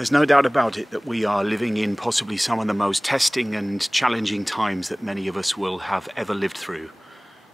There's no doubt about it that we are living in possibly some of the most testing and challenging times that many of us will have ever lived through.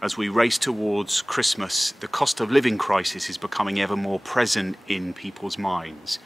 As we race towards Christmas, the cost of living crisis is becoming ever more present in people's minds.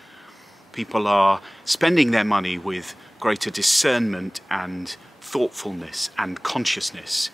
People are spending their money with greater discernment and thoughtfulness and consciousness.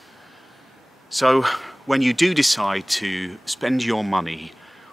So when you do decide to spend your money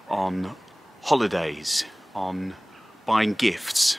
on holidays, on buying gifts,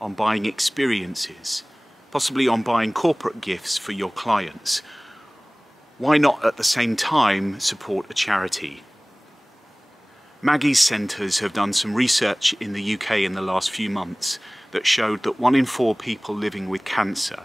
on buying experiences, possibly on buying corporate gifts for your clients, why not at the same time support a charity? Maggie's Centres have done some research in the UK in the last few months that showed that one in four people living with cancer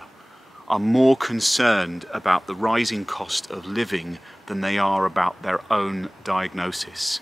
are more concerned about the rising cost of living than they are about their own diagnosis.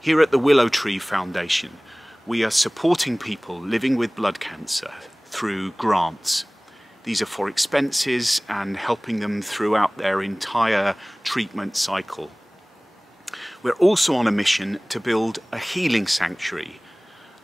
Here at the Willow Tree Foundation, we are supporting people living with blood cancer through grants. These are for expenses and helping them throughout their entire treatment cycle. We're also on a mission to build a healing sanctuary,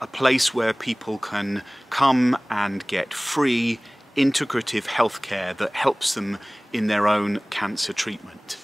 a place where people can come and get free, integrative healthcare that helps them in their own cancer treatment.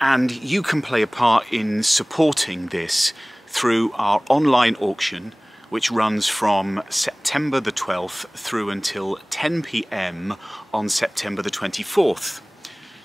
And you can play a part in supporting this through our online auction, which runs from September the 12th through until 10 p.m. on September the 24th.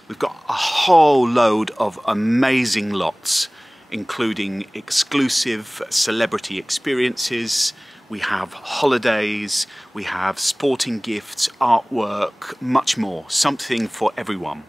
We've got a whole load of amazing lots, including exclusive celebrity experiences, we have holidays, we have sporting gifts, artwork, much more, something for everyone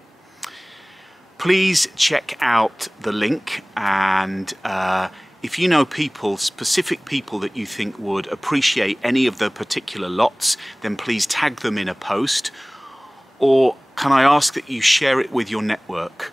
please check out the link and uh, if you know people, specific people that you think would appreciate any of the particular lots, then please tag them in a post. Or can I ask that you share it with your network?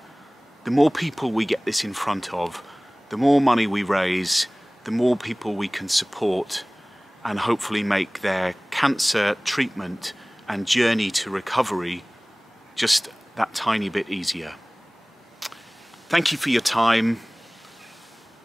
The more people we get this in front of, the more money we raise, the more people we can support and hopefully make their cancer treatment and journey to recovery just that tiny bit easier. Thank you for your time.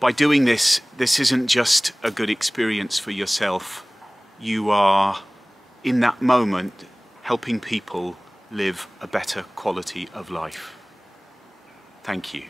By doing this, this isn't just a good experience for yourself. You are, in that moment, helping people live a better quality of life. Thank you.